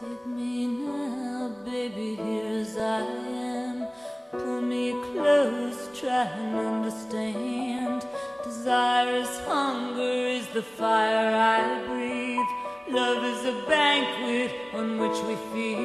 Take me now, baby, here as I am. Pull me close, try and understand. Desire is hunger, is the fire I breathe. Love is a banquet on which we feed.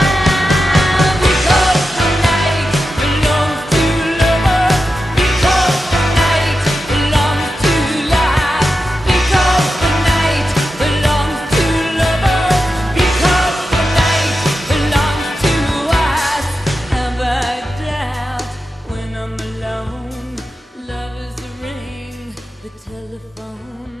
Alone? Love is the ring, the telephone.